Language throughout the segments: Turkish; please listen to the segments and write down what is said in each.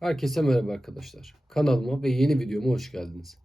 Herkese merhaba arkadaşlar. Kanalıma ve yeni videoma hoş geldiniz.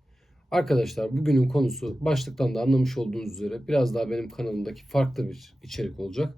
Arkadaşlar bugünün konusu başlıktan da anlamış olduğunuz üzere biraz daha benim kanalımdaki farklı bir içerik olacak.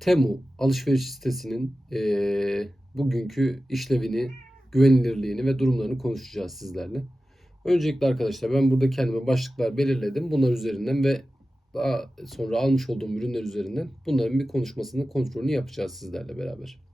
Temu alışveriş sitesinin eee, bugünkü işlevini, güvenilirliğini ve durumlarını konuşacağız sizlerle. Öncelikle arkadaşlar ben burada kendime başlıklar belirledim. Bunlar üzerinden ve daha sonra almış olduğum ürünler üzerinden bunların bir konuşmasını, kontrolünü yapacağız sizlerle beraber.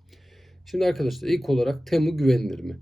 Şimdi arkadaşlar ilk olarak Temu güvenilir mi?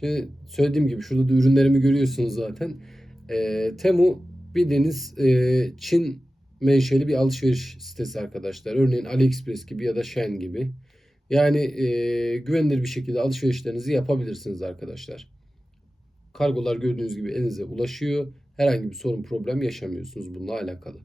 Şimdi söylediğim gibi şurada da ürünlerimi görüyorsunuz zaten. Ee, Temu bildiğiniz e, Çin menşeli bir alışveriş sitesi arkadaşlar. Örneğin AliExpress gibi ya da Shein gibi. Yani e, güvenilir bir şekilde alışverişlerinizi yapabilirsiniz arkadaşlar. Kargolar gördüğünüz gibi elinize ulaşıyor. Herhangi bir sorun problem yaşamıyorsunuz bununla alakalı.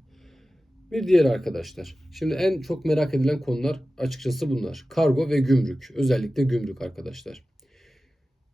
Bir diğer arkadaşlar. Şimdi en çok merak edilen konular açıkçası bunlar. Kargo ve gümrük. Özellikle gümrük arkadaşlar.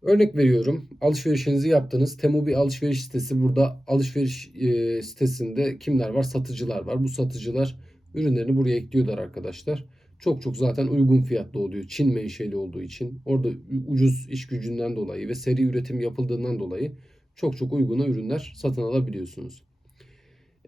Örnek veriyorum. Alışverişinizi yaptınız. Temu bir alışveriş sitesi. Burada alışveriş e, sitesinde kimler var? Satıcılar var. Bu satıcılar ürünlerini buraya ekliyorlar arkadaşlar. Çok çok zaten uygun fiyatlı oluyor. Çin menşeli olduğu için. Orada ucuz iş gücünden dolayı ve seri üretim yapıldığından dolayı çok çok uyguna ürünler satın alabiliyorsunuz.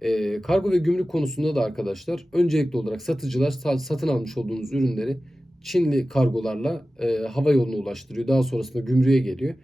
E, kargo ve gümrük konusunda da arkadaşlar öncelikli olarak satıcılar sa- satın almış olduğunuz ürünleri Çinli kargolarla e, hava yoluna ulaştırıyor. Daha sonrasında gümrüğe geliyor.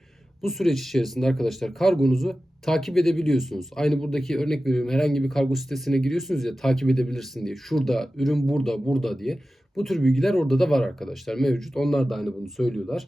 Bu süreç içerisinde arkadaşlar kargonuzu takip edebiliyorsunuz. Aynı buradaki örnek veriyorum herhangi bir kargo sitesine giriyorsunuz ya takip edebilirsin diye. Şurada, ürün burada, burada diye. Bu tür bilgiler orada da var arkadaşlar mevcut. Onlar da aynı bunu söylüyorlar.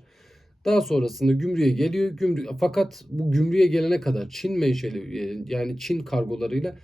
Daha sonrasında gümrüğe geliyor. Gümrük, fakat bu gümrüğe gelene kadar Çin menşeli e, yani Çin kargolarıyla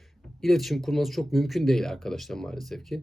iletişim kurması çok mümkün değil arkadaşlar maalesef ki.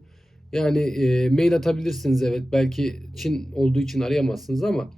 Yani e, mail atabilirsiniz evet belki Çin olduğu için arayamazsınız ama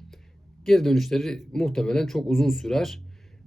geri dönüşleri muhtemelen çok uzun sürer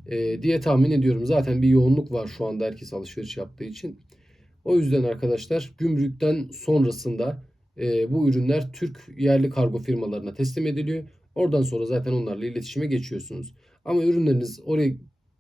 e, diye tahmin ediyorum. Zaten bir yoğunluk var şu anda herkes alışveriş yaptığı için. O yüzden arkadaşlar gümrükten sonrasında e, bu ürünler Türk yerli kargo firmalarına teslim ediliyor. Oradan sonra zaten onlarla iletişime geçiyorsunuz. Ama ürünleriniz oraya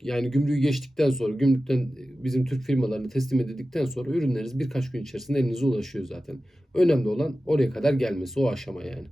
yani gümrüğü geçtikten sonra gümrükten bizim Türk firmalarına teslim edildikten sonra ürünleriniz birkaç gün içerisinde elinize ulaşıyor zaten. Önemli olan oraya kadar gelmesi o aşama yani.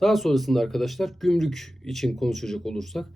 Daha sonrasında arkadaşlar gümrük için konuşacak olursak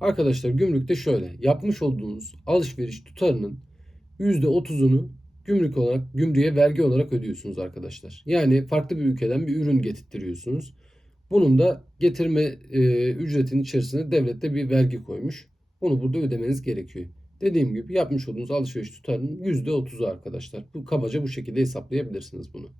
arkadaşlar gümrükte şöyle yapmış olduğunuz alışveriş tutarının %30'unu gümrük olarak gümrüğe vergi olarak ödüyorsunuz arkadaşlar. Yani farklı bir ülkeden bir ürün getirtiyorsunuz. Bunun da getirme e, ücretinin içerisine devlet de bir vergi koymuş. Bunu burada ödemeniz gerekiyor. Dediğim gibi yapmış olduğunuz alışveriş tutarının %30'u arkadaşlar. Bu kabaca bu şekilde hesaplayabilirsiniz bunu.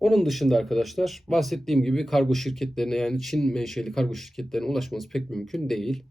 Onun dışında arkadaşlar bahsettiğim gibi kargo şirketlerine yani Çin menşeli kargo şirketlerine ulaşmanız pek mümkün değil.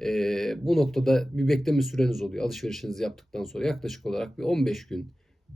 Ee, bu noktada bir bekleme süreniz oluyor alışverişinizi yaptıktan sonra yaklaşık olarak bir 15 gün.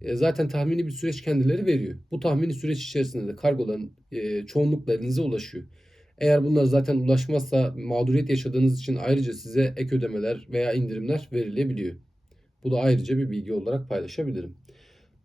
Ee, zaten tahmini bir süreç kendileri veriyor. Bu tahmini süreç içerisinde de kargoların e, çoğunlukla ulaşıyor. Eğer bunlar zaten ulaşmazsa mağduriyet yaşadığınız için ayrıca size ek ödemeler veya indirimler verilebiliyor. Bu da ayrıca bir bilgi olarak paylaşabilirim.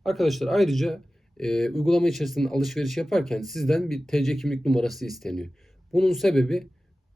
Arkadaşlar ayrıca e, uygulama içerisinde alışveriş yaparken sizden bir TC kimlik numarası isteniyor. Bunun sebebi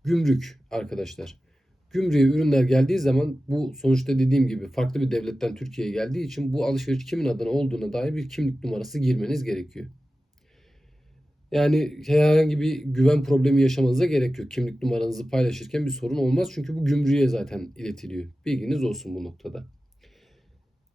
gümrük arkadaşlar. Gümrüğe ürünler geldiği zaman bu sonuçta dediğim gibi farklı bir devletten Türkiye'ye geldiği için bu alışveriş kimin adına olduğuna dair bir kimlik numarası girmeniz gerekiyor. Yani herhangi bir güven problemi yaşamanıza gerek yok. Kimlik numaranızı paylaşırken bir sorun olmaz. Çünkü bu gümrüğe zaten iletiliyor. Bilginiz olsun bu noktada.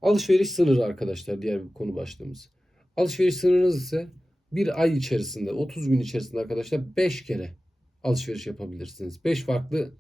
Alışveriş sınırı arkadaşlar diğer bir konu başlığımız. Alışveriş sınırınız ise bir ay içerisinde 30 gün içerisinde arkadaşlar 5 kere alışveriş yapabilirsiniz. 5 farklı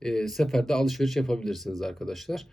e, seferde alışveriş yapabilirsiniz arkadaşlar.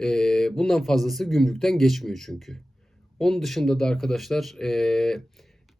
E, bundan fazlası gümrükten geçmiyor çünkü. Onun dışında da arkadaşlar e,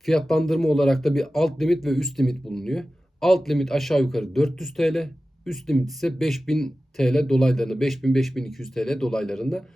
fiyatlandırma olarak da bir alt limit ve üst limit bulunuyor. Alt limit aşağı yukarı 400 TL, üst limit ise 5000 TL dolaylarında, 5000-5200 TL dolaylarında.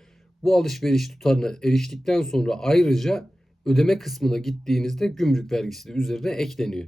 Bu alışveriş tutarına eriştikten sonra ayrıca ödeme kısmına gittiğinizde gümrük vergisi de üzerine ekleniyor.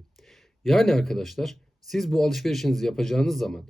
Yani arkadaşlar siz bu alışverişinizi yapacağınız zaman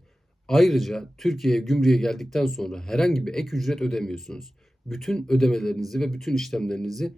ayrıca Türkiye'ye gümrüğe geldikten sonra herhangi bir ek ücret ödemiyorsunuz. Bütün ödemelerinizi ve bütün işlemlerinizi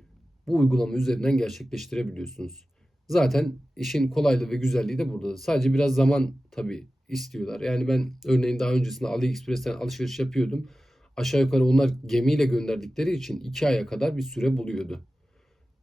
bu uygulama üzerinden gerçekleştirebiliyorsunuz. Zaten işin kolaylığı ve güzelliği de burada. Sadece biraz zaman tabii istiyorlar. Yani ben örneğin daha öncesinde AliExpress'ten alışveriş yapıyordum. Aşağı yukarı onlar gemiyle gönderdikleri için 2 aya kadar bir süre buluyordu.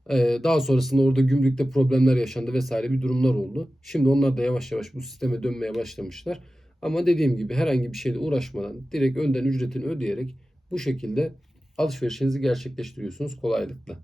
Ee, daha sonrasında orada gümrükte problemler yaşandı vesaire bir durumlar oldu. Şimdi onlar da yavaş yavaş bu sisteme dönmeye başlamışlar. Ama dediğim gibi herhangi bir şeyle uğraşmadan direkt önden ücretini ödeyerek bu şekilde alışverişinizi gerçekleştiriyorsunuz kolaylıkla.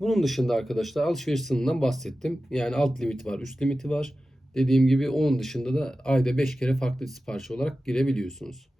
Bunun dışında arkadaşlar alışveriş sınırından bahsettim. Yani alt limiti var, üst limiti var. Dediğim gibi onun dışında da ayda 5 kere farklı sipariş olarak girebiliyorsunuz.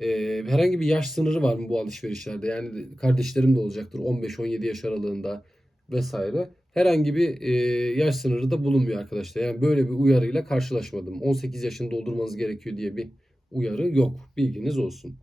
Ee, herhangi bir yaş sınırı var mı bu alışverişlerde? Yani kardeşlerim de olacaktır 15-17 yaş aralığında vesaire. Herhangi bir e, yaş sınırı da bulunmuyor arkadaşlar. Yani böyle bir uyarıyla karşılaşmadım. 18 yaşını doldurmanız gerekiyor diye bir uyarı yok. Bilginiz olsun.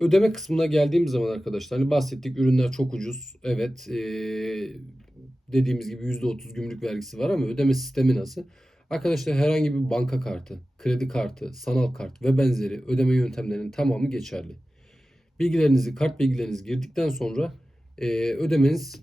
Ödeme kısmına geldiğim zaman arkadaşlar hani bahsettik ürünler çok ucuz. Evet e, dediğimiz gibi %30 gümrük vergisi var ama ödeme sistemi nasıl? Arkadaşlar herhangi bir banka kartı, kredi kartı, sanal kart ve benzeri ödeme yöntemlerinin tamamı geçerli. Bilgilerinizi, kart bilgilerinizi girdikten sonra e, ödemeniz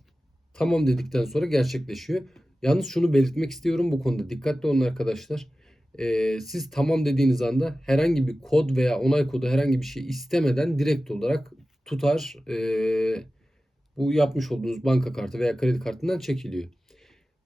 tamam dedikten sonra gerçekleşiyor. Yalnız şunu belirtmek istiyorum bu konuda dikkatli olun arkadaşlar. E, siz tamam dediğiniz anda herhangi bir kod veya onay kodu herhangi bir şey istemeden direkt olarak tutar e, bu yapmış olduğunuz banka kartı veya kredi kartından çekiliyor.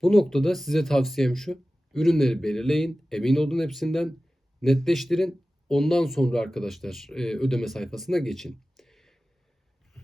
Bu noktada size tavsiyem şu. Ürünleri belirleyin. Emin olun hepsinden. Netleştirin. Ondan sonra arkadaşlar e, ödeme sayfasına geçin.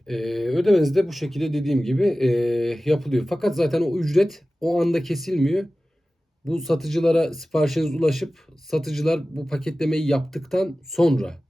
E, ödemeniz de bu şekilde dediğim gibi e, yapılıyor. Fakat zaten o ücret o anda kesilmiyor. Bu satıcılara siparişiniz ulaşıp satıcılar bu paketlemeyi yaptıktan sonra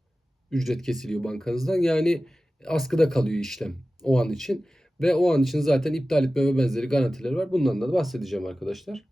ücret kesiliyor bankanızdan. Yani askıda kalıyor işlem o an için. Ve o an için zaten iptal etme ve benzeri garantileri var. Bundan da bahsedeceğim arkadaşlar.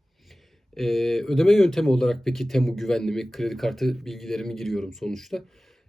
Ee, ödeme yöntemi olarak peki Temu güvenli mi? Kredi kartı bilgilerimi giriyorum sonuçta.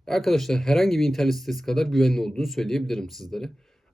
Arkadaşlar herhangi bir internet sitesi kadar güvenli olduğunu söyleyebilirim sizlere.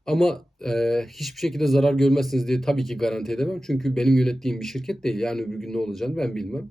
Ama e, hiçbir şekilde zarar görmezsiniz diye tabii ki garanti edemem. Çünkü benim yönettiğim bir şirket değil. Yani öbür gün ne olacağını ben bilmem.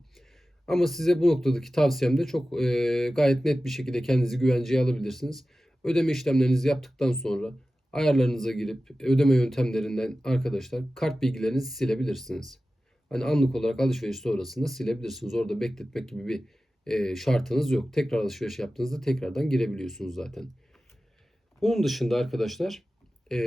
Ama size bu noktadaki tavsiyem de çok e, gayet net bir şekilde kendinizi güvenceye alabilirsiniz. Ödeme işlemlerinizi yaptıktan sonra ayarlarınıza girip ödeme yöntemlerinden arkadaşlar kart bilgilerinizi silebilirsiniz. Hani anlık olarak alışveriş sonrasında silebilirsiniz. Orada bekletmek gibi bir e, şartınız yok. Tekrar alışveriş yaptığınızda tekrardan girebiliyorsunuz zaten. Bunun dışında arkadaşlar e,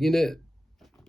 yine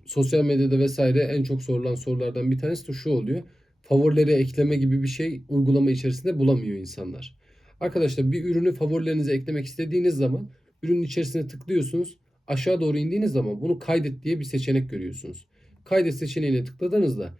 sosyal medyada vesaire en çok sorulan sorulardan bir tanesi de şu oluyor. Favorilere ekleme gibi bir şey uygulama içerisinde bulamıyor insanlar. Arkadaşlar bir ürünü favorilerinize eklemek istediğiniz zaman ürünün içerisine tıklıyorsunuz. Aşağı doğru indiğiniz zaman bunu kaydet diye bir seçenek görüyorsunuz. Kaydet seçeneğine tıkladığınızda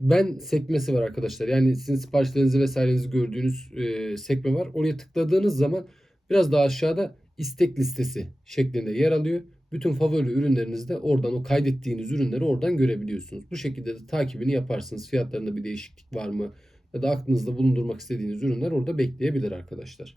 ben sekmesi var arkadaşlar. Yani sizin siparişlerinizi vesairenizi gördüğünüz e, sekme var. Oraya tıkladığınız zaman biraz daha aşağıda istek listesi şeklinde yer alıyor. Bütün favori ürünlerinizi de oradan o kaydettiğiniz ürünleri oradan görebiliyorsunuz. Bu şekilde de takibini yaparsınız. Fiyatlarında bir değişiklik var mı? Ya da aklınızda bulundurmak istediğiniz ürünler orada bekleyebilir arkadaşlar.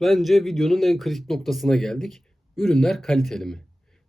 Bence videonun en kritik noktasına geldik. Ürünler kaliteli mi?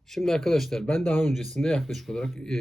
Şimdi arkadaşlar ben daha öncesinde yaklaşık olarak e,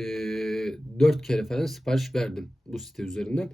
4 kere falan sipariş verdim bu site üzerinden.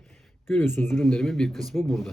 Görüyorsunuz ürünlerimin bir kısmı burada.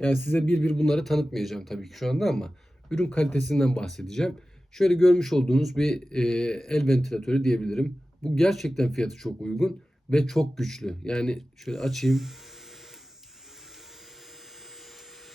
Yani size bir bir bunları tanıtmayacağım tabii ki şu anda ama ürün kalitesinden bahsedeceğim. Şöyle görmüş olduğunuz bir e, el ventilatörü diyebilirim. Bu gerçekten fiyatı çok uygun ve çok güçlü. Yani şöyle açayım.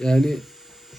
Yani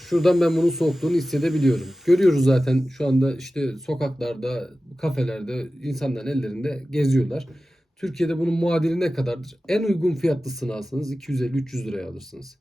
şuradan ben bunun soğukluğunu hissedebiliyorum. Görüyoruz zaten şu anda işte sokaklarda, kafelerde insanların ellerinde geziyorlar. Türkiye'de bunun muadili ne kadardır? En uygun fiyatlısını alsanız 250-300 liraya alırsınız.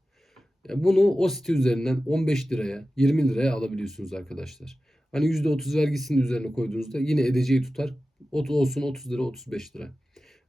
Yani bunu o site üzerinden 15 liraya, 20 liraya alabiliyorsunuz arkadaşlar. Hani %30 vergisinin üzerine koyduğunuzda yine edeceği tutar. Olsun 30 lira, 35 lira.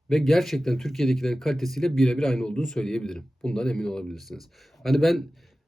Ve gerçekten Türkiye'dekilerin kalitesiyle birebir aynı olduğunu söyleyebilirim. Bundan emin olabilirsiniz. Hani ben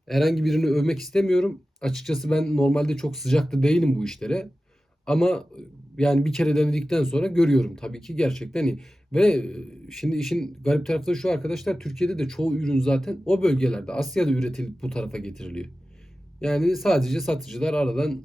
herhangi birini övmek istemiyorum. Açıkçası ben normalde çok sıcak da değilim bu işlere. Ama yani bir kere denedikten sonra görüyorum tabii ki gerçekten iyi. Ve şimdi işin garip tarafı da şu arkadaşlar Türkiye'de de çoğu ürün zaten o bölgelerde Asya'da üretilip bu tarafa getiriliyor. Yani sadece satıcılar aradan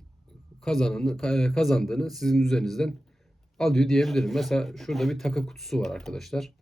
kazananı kazandığını sizin üzerinizden alıyor diyebilirim. Mesela şurada bir taka kutusu var arkadaşlar.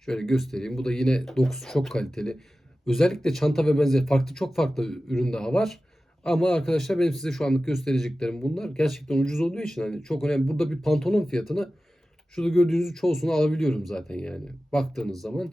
Şöyle göstereyim. Bu da yine dokusu çok kaliteli. Özellikle çanta ve benzeri farklı çok farklı ürün daha var. Ama arkadaşlar benim size şu anlık göstereceklerim bunlar. Gerçekten ucuz olduğu için hani çok önemli. Burada bir pantolon fiyatını şurada gördüğünüz çoğusunu alabiliyorum zaten yani. Baktığınız zaman.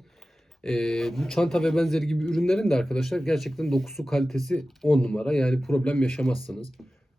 Ee, bu çanta ve benzeri gibi ürünlerin de arkadaşlar gerçekten dokusu kalitesi 10 numara. Yani problem yaşamazsınız.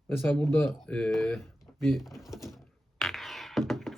Mesela burada e, bir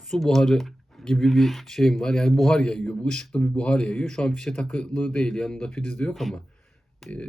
su buharı gibi bir şeyim var. Yani buhar yayıyor. Bu ışıklı bir buhar yayıyor. Şu an fişe takılı değil. Yanında priz de yok ama e,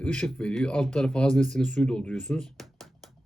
ışık veriyor. Alt tarafa haznesine suyu dolduruyorsunuz.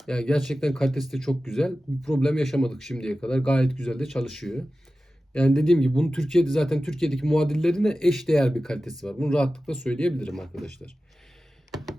Yani gerçekten kalitesi de çok güzel. Bir problem yaşamadık şimdiye kadar. Gayet güzel de çalışıyor. Yani dediğim gibi bunun Türkiye'de zaten Türkiye'deki muadillerine eş değer bir kalitesi var. Bunu rahatlıkla söyleyebilirim arkadaşlar.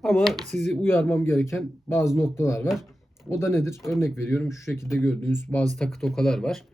Ama sizi uyarmam gereken bazı noktalar var. O da nedir? Örnek veriyorum şu şekilde gördüğünüz bazı takı tokalar var.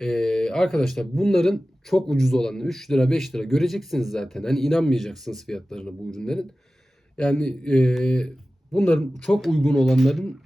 Ee, arkadaşlar bunların çok ucuz olanını 3 lira 5 lira göreceksiniz zaten. Hani inanmayacaksınız fiyatlarına bu ürünlerin. Yani e, bunların çok uygun olanların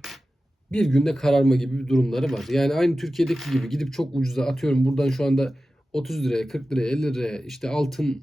bir günde kararma gibi bir durumları var. Yani aynı Türkiye'deki gibi gidip çok ucuza atıyorum buradan şu anda 30 liraya 40 liraya 50 liraya işte altın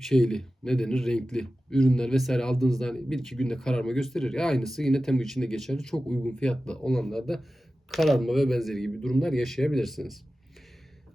şeyli ne denir renkli ürünler vesaire aldığınızda hani bir iki günde kararma gösterir. Ya aynısı yine Temu içinde geçerli. Çok uygun fiyatlı olanlarda kararma ve benzeri gibi durumlar yaşayabilirsiniz.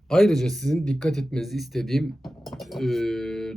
Ayrıca sizin dikkat etmenizi istediğim e,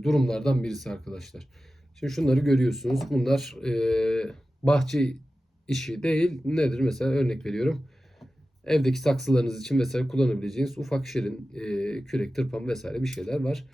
durumlardan birisi arkadaşlar. Şimdi şunları görüyorsunuz. Bunlar e, bahçe işi değil. Nedir? Mesela örnek veriyorum. Evdeki saksılarınız için vesaire kullanabileceğiniz ufak şirin, e, kürek, tırpan vesaire bir şeyler var.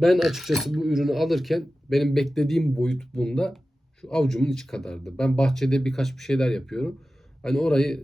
Ben açıkçası bu ürünü alırken benim beklediğim boyut bunda şu avucumun içi kadardı. Ben bahçede birkaç bir şeyler yapıyorum. Hani orayı e,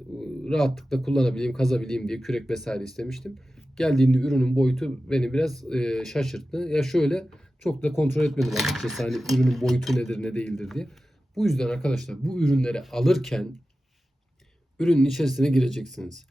rahatlıkla kullanabileyim, kazabileyim diye kürek vesaire istemiştim. Geldiğinde ürünün boyutu beni biraz e, şaşırttı. Ya şöyle çok da kontrol etmedim açıkçası hani ürünün boyutu nedir ne değildir diye. Bu yüzden arkadaşlar bu ürünleri alırken ürünün içerisine gireceksiniz.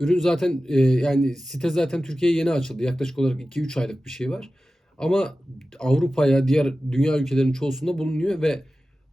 Ürün zaten e, yani site zaten Türkiye'ye yeni açıldı. Yaklaşık olarak 2-3 aylık bir şey var. Ama Avrupa'ya, diğer dünya ülkelerinin çoğusunda bulunuyor ve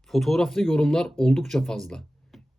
fotoğraflı yorumlar oldukça fazla.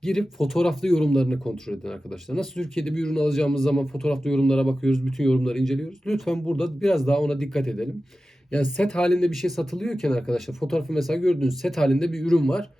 Girip fotoğraflı yorumlarını kontrol edin arkadaşlar. Nasıl Türkiye'de bir ürün alacağımız zaman fotoğraflı yorumlara bakıyoruz, bütün yorumları inceliyoruz. Lütfen burada biraz daha ona dikkat edelim. Yani set halinde bir şey satılıyorken arkadaşlar fotoğrafı mesela gördüğünüz set halinde bir ürün var.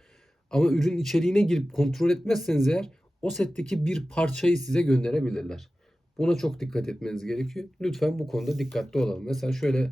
Ama ürün içeriğine girip kontrol etmezseniz eğer o setteki bir parçayı size gönderebilirler. Buna çok dikkat etmeniz gerekiyor. Lütfen bu konuda dikkatli olalım. Mesela şöyle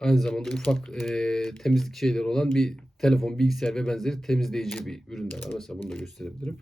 aynı zamanda ufak e, temizlik şeyleri olan bir telefon, bilgisayar ve benzeri temizleyici bir ürün de var. Mesela bunu da gösterebilirim.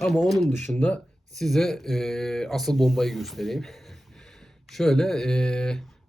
Ama onun dışında size e, asıl bombayı göstereyim. şöyle e,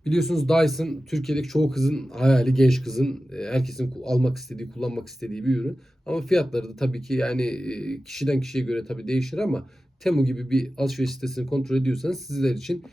biliyorsunuz Dyson Türkiye'deki çoğu kızın hayali, genç kızın e, herkesin almak istediği, kullanmak istediği bir ürün. Ama fiyatları da tabii ki yani e, kişiden kişiye göre tabii değişir ama Temu gibi bir alışveriş sitesini kontrol ediyorsanız sizler için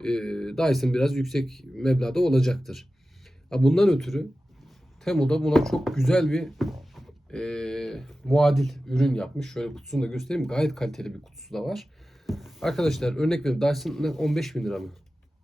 e, Dyson biraz yüksek meblağda olacaktır. Bundan ötürü Temu'da buna çok güzel bir e, muadil ürün yapmış. Şöyle kutusunu da göstereyim. Gayet kaliteli bir kutusu da var. Arkadaşlar örnek veriyorum. Dyson'ın 15 bin lira mı?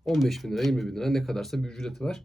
15 bin lira 20 bin lira ne kadarsa bir ücreti var.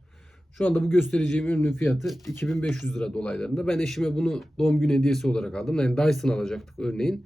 Şu anda bu göstereceğim ürünün fiyatı 2500 lira dolaylarında. Ben eşime bunu doğum günü hediyesi olarak aldım. Yani Dyson alacaktık örneğin.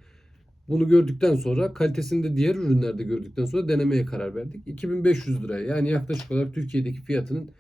Bunu gördükten sonra kalitesini de diğer ürünlerde gördükten sonra denemeye karar verdik. 2500 liraya yani yaklaşık olarak Türkiye'deki fiyatının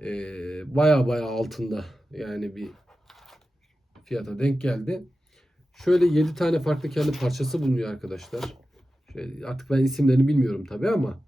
e, baya baya altında yani bir fiyata denk geldi. Şöyle 7 tane farklı kendi parçası bulunuyor arkadaşlar. Şöyle, artık ben isimlerini bilmiyorum tabi ama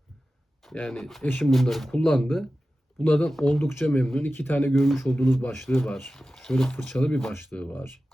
yani eşim bunları kullandı. Bunlardan oldukça memnun. İki tane görmüş olduğunuz başlığı var. Şöyle fırçalı bir başlığı var.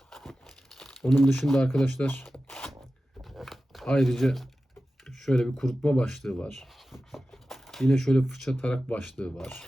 Onun dışında arkadaşlar ayrıca şöyle bir kurutma başlığı var. Yine şöyle fırça tarak başlığı var.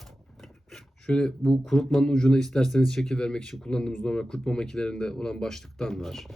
Şöyle bu kurutmanın ucuna isterseniz şekil vermek için kullandığımız normal kurutma makinelerinde olan başlıktan var.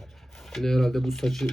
Yine herhalde bu saçı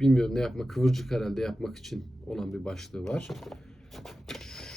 bilmiyorum ne yapma kıvırcık herhalde yapmak için olan bir başlığı var.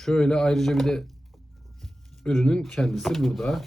Şöyle ayrıca bir de ürünün kendisi burada.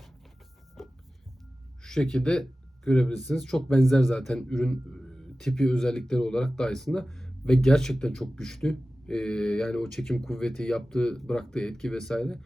Şu şekilde görebilirsiniz. Çok benzer zaten ürün e, tipi özellikleri olarak Dyson'da ve gerçekten çok güçlü. Ee, yani o çekim kuvveti yaptığı bıraktığı etki vesaire.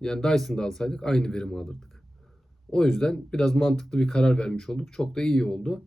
Yani Dyson'da alsaydık aynı verimi alırdık. O yüzden biraz mantıklı bir karar vermiş olduk. Çok da iyi oldu.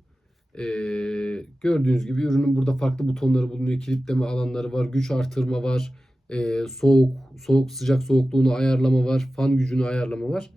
Ee, gördüğünüz gibi ürünün burada farklı butonları bulunuyor. Kilitleme alanları var, güç artırma var, ee, soğuk, soğuk sıcak soğukluğunu ayarlama var, fan gücünü ayarlama var.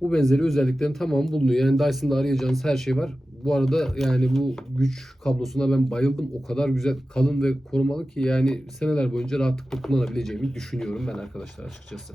Bu benzeri özelliklerin tamamı bulunuyor. Yani Dyson'da arayacağınız her şey var. Bu arada yani bu güç kablosuna ben bayıldım. O kadar güzel, kalın ve korumalı ki yani seneler boyunca rahatlıkla kullanabileceğimi düşünüyorum ben arkadaşlar açıkçası.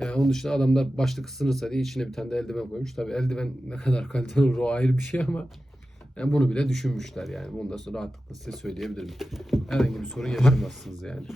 Yani onun dışında adamlar başlık ısınırsa diye içine bir tane de eldiven koymuş. Tabi eldiven ne kadar kaliteli olur o ayrı bir şey ama Yani bunu bile düşünmüşler yani. Bundan sonra rahatlıkla size söyleyebilirim. Herhangi bir sorun yaşamazsınız yani.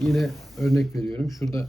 Yine örnek veriyorum. Şurada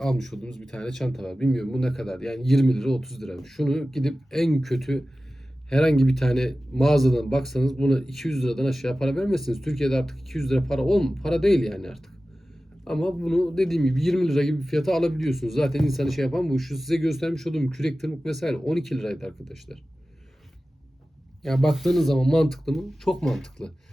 almış olduğumuz bir tane çanta var. Bilmiyorum bu ne kadar. Yani 20 lira 30 lira. Şunu gidip en kötü herhangi bir tane mağazadan baksanız buna 200 liradan aşağı para vermezsiniz. Türkiye'de artık 200 lira para olm para değil yani artık. Ama bunu dediğim gibi 20 lira gibi bir fiyata alabiliyorsunuz. Zaten insanı şey yapan bu. Şu size göstermiş olduğum kürek tırmık vesaire 12 liraydı arkadaşlar. Ya baktığınız zaman mantıklı mı? Çok mantıklı.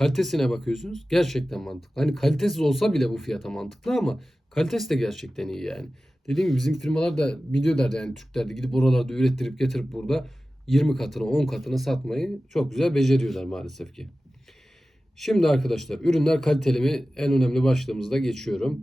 Kalitesine bakıyorsunuz. Gerçekten mantıklı. Hani kalitesiz olsa bile bu fiyata mantıklı ama kalitesi de gerçekten iyi yani. Dediğim gibi bizim firmalar da biliyorlar yani Türkler de gidip oralarda ürettirip getirip burada 20 katına 10 katına satmayı çok güzel beceriyorlar maalesef ki. Şimdi arkadaşlar ürünler kaliteli mi? En önemli başlığımızda geçiyorum.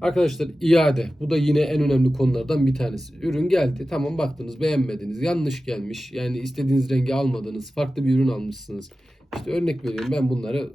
Arkadaşlar iade. Bu da yine en önemli konulardan bir tanesi. Ürün geldi. Tamam baktınız beğenmediniz. Yanlış gelmiş. Yani istediğiniz rengi almadınız. Farklı bir ürün almışsınız. İşte örnek veriyorum ben bunları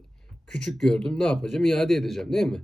küçük gördüm. Ne yapacağım? İade edeceğim değil mi?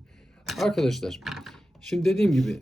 Arkadaşlar şimdi dediğim gibi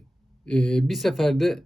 e, bir seferde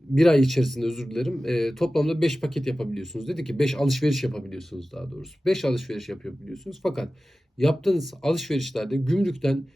bir ay içerisinde özür dilerim e, toplamda 5 paket yapabiliyorsunuz. Dedi ki 5 alışveriş yapabiliyorsunuz daha doğrusu. 5 alışveriş yapabiliyorsunuz. Fakat yaptığınız alışverişlerde gümrükten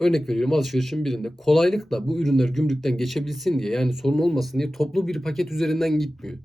örnek veriyorum alışverişin birinde kolaylıkla bu ürünler gümrükten geçebilsin diye yani sorun olmasın diye toplu bir paket üzerinden gitmiyor.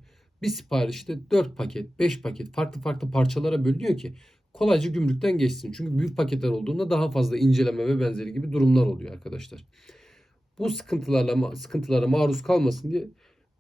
Bir siparişte 4 paket 5 paket farklı farklı parçalara bölünüyor ki kolayca gümrükten geçsin. Çünkü büyük paketler olduğunda daha fazla inceleme ve benzeri gibi durumlar oluyor arkadaşlar. Bu sıkıntılarla sıkıntılara maruz kalmasın diye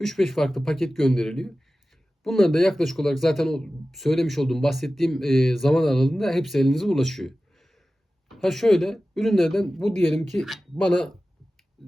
3-5 farklı paket gönderiliyor. Bunlar da yaklaşık olarak zaten o söylemiş olduğum bahsettiğim e, zaman aralığında hepsi elinize ulaşıyor. Ha şöyle ürünlerden bu diyelim ki bana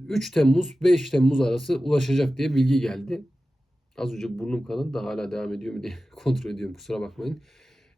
3 Temmuz 5 Temmuz arası ulaşacak diye bilgi geldi. Az önce burnum kanadı da hala devam ediyor mu diye kontrol ediyorum kusura bakmayın.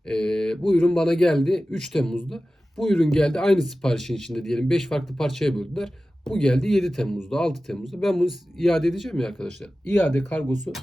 Ee, bu ürün bana geldi 3 Temmuz'da. Bu ürün geldi aynı siparişin içinde diyelim 5 farklı parçaya böldüler. Bu geldi 7 Temmuz'da 6 Temmuz'da. Ben bunu iade edeceğim ya arkadaşlar. İade kargosu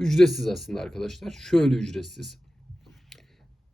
ücretsiz aslında arkadaşlar. Şöyle ücretsiz.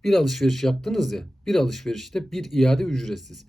Bir alışveriş yaptınız ya. Bir alışverişte bir iade ücretsiz.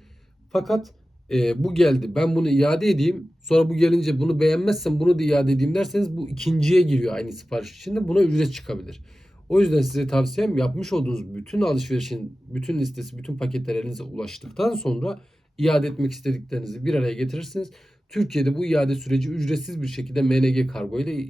Fakat e, bu geldi ben bunu iade edeyim. Sonra bu gelince bunu beğenmezsem bunu da iade edeyim derseniz bu ikinciye giriyor aynı sipariş içinde. Buna ücret çıkabilir. O yüzden size tavsiyem yapmış olduğunuz bütün alışverişin bütün listesi, bütün paketler elinize ulaştıktan sonra iade etmek istediklerinizi bir araya getirirsiniz. Türkiye'de bu iade süreci ücretsiz bir şekilde MNG kargo ile e,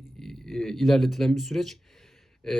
ilerletilen bir süreç. E,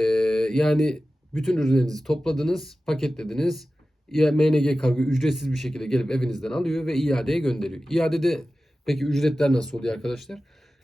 yani bütün ürünlerinizi topladınız, paketlediniz. MNG kargo ücretsiz bir şekilde gelip evinizden alıyor ve iadeye gönderiyor. İadede peki ücretler nasıl oluyor arkadaşlar?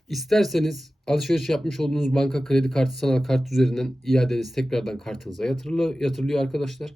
İsterseniz alışveriş yapmış olduğunuz banka kredi kartı sanal kart üzerinden iadeniz tekrardan kartınıza yatırılıyor, yatırılıyor arkadaşlar.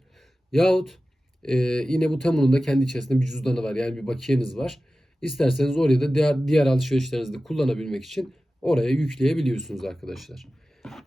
Yahut e, yine bu Temu'nun da kendi içerisinde bir cüzdanı var. Yani bir bakiyeniz var. İsterseniz oraya da diğer, diğer alışverişlerinizde kullanabilmek için oraya yükleyebiliyorsunuz arkadaşlar.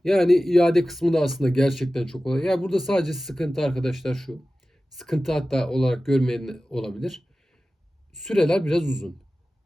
Yani iade kısmı da aslında gerçekten çok kolay. Ya burada sadece sıkıntı arkadaşlar şu. Sıkıntı hatta olarak görmeyen olabilir. Süreler biraz uzun.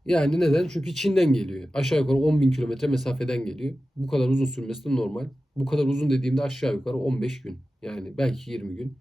Yani neden? Çünkü Çin'den geliyor. Aşağı yukarı 10 bin kilometre mesafeden geliyor. Bu kadar uzun sürmesi de normal. Bu kadar uzun dediğimde aşağı yukarı 15 gün. Yani belki 20 gün.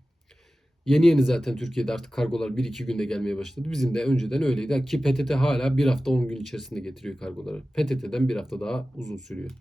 Yeni yeni zaten Türkiye'de artık kargolar 1-2 günde gelmeye başladı. Bizim de önceden öyleydi. Ki PTT hala 1 hafta 10 gün içerisinde getiriyor kargoları. PTT'den 1 hafta daha uzun sürüyor.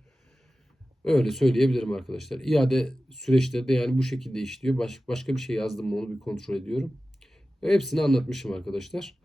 Öyle söyleyebilirim arkadaşlar. İade süreçleri de yani bu şekilde işliyor. Baş, başka bir şey yazdım mı onu bir kontrol ediyorum. Ve hepsini anlatmışım arkadaşlar.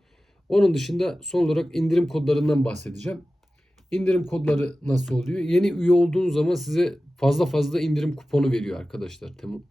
Onun dışında son olarak indirim kodlarından bahsedeceğim. İndirim kodları nasıl oluyor? Yeni üye olduğunuz zaman size fazla fazla indirim kuponu veriyor arkadaşlar Temu.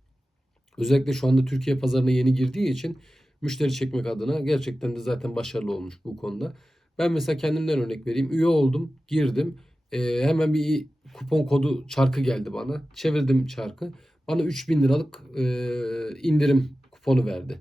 Özellikle şu anda Türkiye pazarına yeni girdiği için müşteri çekmek adına gerçekten de zaten başarılı olmuş bu konuda. Ben mesela kendimden örnek vereyim. Üye oldum, girdim. Ee, hemen bir kupon kodu çarkı geldi bana. Çevirdim çarkı. Bana 3000 liralık e, indirim kuponu verdi.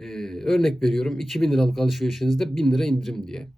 Ee, örnek veriyorum 2000 liralık alışverişinizde 1000 lira indirim diye.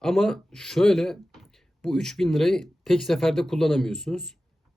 Ama şöyle bu 3000 lirayı tek seferde kullanamıyorsunuz.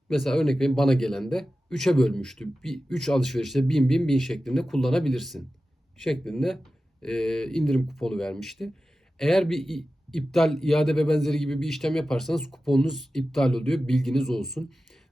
Mesela örnek vereyim bana gelen de 3'e bölmüştü. 3 alışverişte 1000 1000 1000 şeklinde kullanabilirsin. Şeklinde e, indirim kuponu vermişti. Eğer bir iptal, iade ve benzeri gibi bir işlem yaparsanız kuponunuz iptal oluyor. Bilginiz olsun.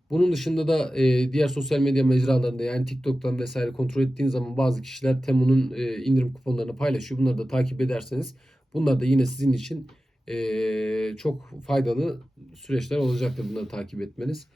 Bunun dışında da e, diğer sosyal medya mecralarında yani TikTok'tan vesaire kontrol ettiğiniz zaman bazı kişiler Temu'nun e, indirim kuponlarını paylaşıyor. Bunları da takip ederseniz bunlar da yine sizin için e, çok faydalı süreçler olacaktır bunları takip etmeniz.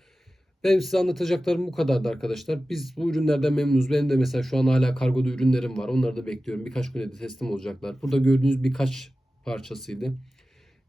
Benim size anlatacaklarım bu kadardı arkadaşlar. Biz bu ürünlerden memnunuz. Benim de mesela şu an hala kargoda ürünlerim var. Onları da bekliyorum. Birkaç güne de teslim olacaklar. Burada gördüğünüz birkaç parçasıydı.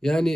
Yani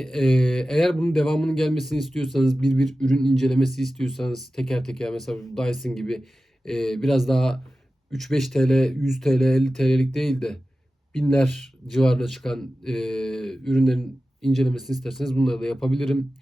eğer bunun devamının gelmesini istiyorsanız, bir bir ürün incelemesi istiyorsanız teker teker mesela Dyson gibi e, biraz daha 3-5 TL, 100 TL, 50 TL'lik değil de binler civarına çıkan e, ürünlerin incelemesini isterseniz bunları da yapabilirim.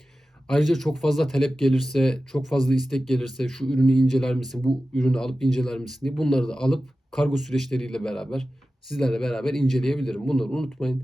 Ayrıca çok fazla talep gelirse, çok fazla istek gelirse şu ürünü inceler misin, bu ürünü alıp inceler misin diye bunları da alıp kargo süreçleriyle beraber sizlerle beraber inceleyebilirim. Bunları unutmayın.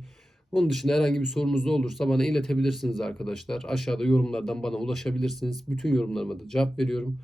Bunun dışında herhangi bir sorunuz da olursa bana iletebilirsiniz arkadaşlar. Aşağıda yorumlardan bana ulaşabilirsiniz. Bütün yorumlarıma da cevap veriyorum.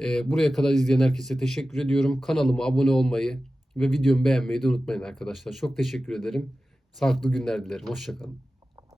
Ee, buraya kadar izleyen herkese teşekkür ediyorum. Kanalıma abone olmayı ve videomu beğenmeyi de unutmayın arkadaşlar. Çok teşekkür ederim. Sağlıklı günler dilerim. Hoşçakalın.